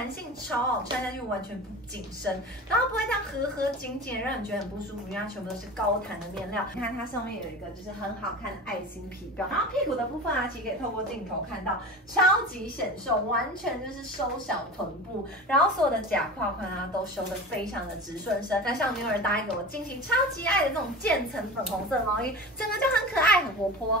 弹性超好，穿下去完全不紧身，然后不会这样合合紧紧，让你觉得很不舒服，因为它全部都是高弹的面料。你看它上面有一个就是很好看的爱心皮然后屁股的部分啊，其实可以透过镜头看到，超级显瘦，完全就是收小臀部，然后所有的假胯宽啊都修的非常的直顺身。那上面有人搭一个我近期超级爱的这种渐层粉红色毛衣，整个就很可爱很活泼。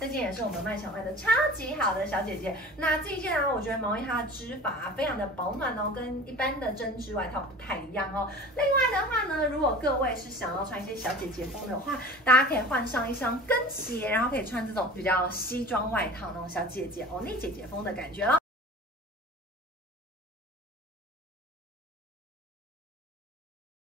这件也是我们卖小卖的超级好的小姐姐。那这一件啊，我觉得毛衣它的织法、啊、非常的保暖哦，跟一般的针织外套不太一样哦。另外的话呢，如果各位是想要穿一些小姐姐风的话，大家可以换上一双跟鞋，然后可以穿这种比较西装外套那种小姐姐欧尼姐姐风的感觉了。